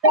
So,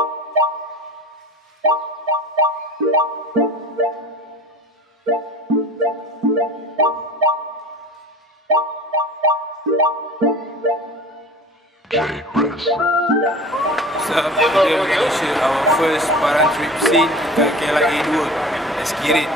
kita Malaysia, our first parang trip scene ke KLIA 2 Let's get it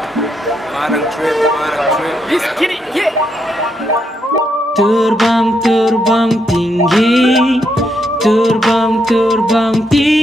Parang trip, parang trip Let's get it, yeah Terbang, terbang tinggi. Terbang, terbang tinggi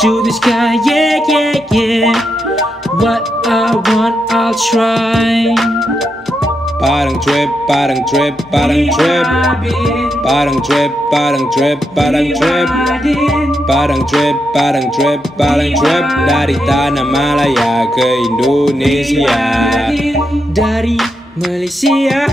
to the sky, yeah, yeah, yeah. What I want, I'll try. Parang trip, parang trip, parang trip. Parang trip, parang trip, parang trip. Parang trip, parang trip, parang trip. Dari Tanah Malaya ke Indonesia. Dari Malaysia.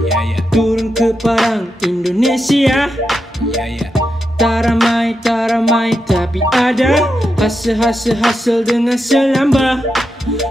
Ya, ya, Turun ke Parang Indonesia. Ya, ya Tak ramai, tak ramai Tapi ada Hasil, hasil, hasil dengan selamba.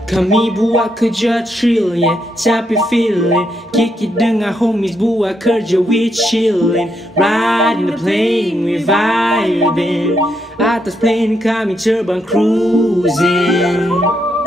Kami buat kerja trillin Tapi feeling Kiki dengan homies buat kerja we chillin Riding the plane we vibing. Atas plane kami terbang cruising.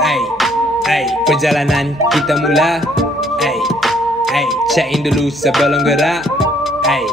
Ay, ay, perjalanan kita mula. Ay, ay, check in dulu sebelum gerak. Ay,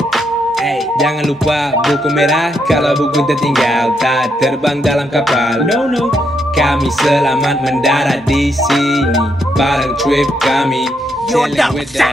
ay, jangan lupa buku merah Kalau buku tertinggal tak terbang dalam kapal. No, no. Kami selamat mendarat di sini. Bareng trip kami Chilling with the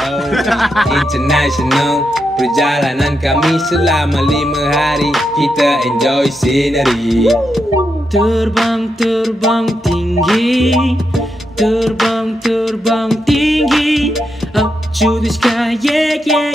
International Perjalanan kami selama lima hari. Kita enjoy scenery. Terbang, terbang tinggi. Terbang, terbang tinggi. Up to the sky, yeah, yeah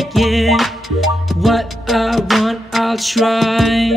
I'll try.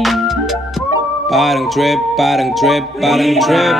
Parang trip, parang trip, parang trip.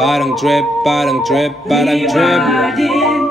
Parang trip, parang trip, parang trip.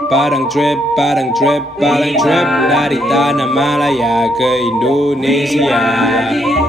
Parang trip, parang trip, parang trip. Dari Tanah Malaya ke Indonesia.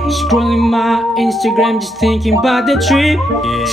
Scrolling my Instagram just thinking about the trip.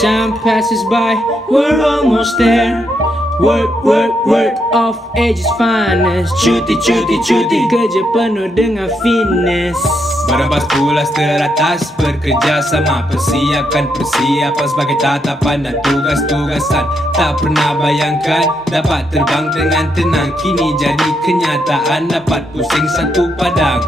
Time passes by, we're almost there Work, work, work, off ages finest. Cuti, cuti, cuti, kerja penuh dengan finesse. Berembas pulas teratas Bekerja sama. Persiapkan persiapan Sebagai tatapan dan tugas-tugasan. Tak pernah bayangkan Dapat terbang dengan tenang. Kini jadi kenyataan Dapat pusing satu padang.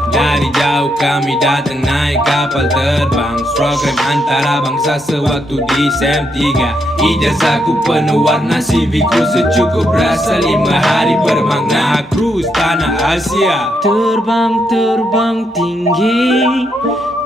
Dari jauh kami datang naik kapal terbang. Program antara bangsa sewaktu di SEM 3 Ijazahku penuh warna CV ku juga berasa lima hari bermakna Cruise tanah Asia. Terbang terbang tinggi.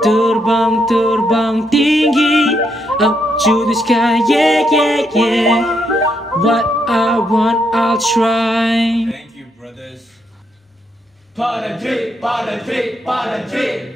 Terbang terbang tinggi. Up to the sky yeah yeah yeah. What I want I'll try. Thank you brothers. Para drip, para drip, para drip.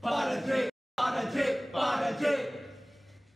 Para drip, para drip, para drip.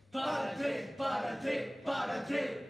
Para drip, para drip, para drip.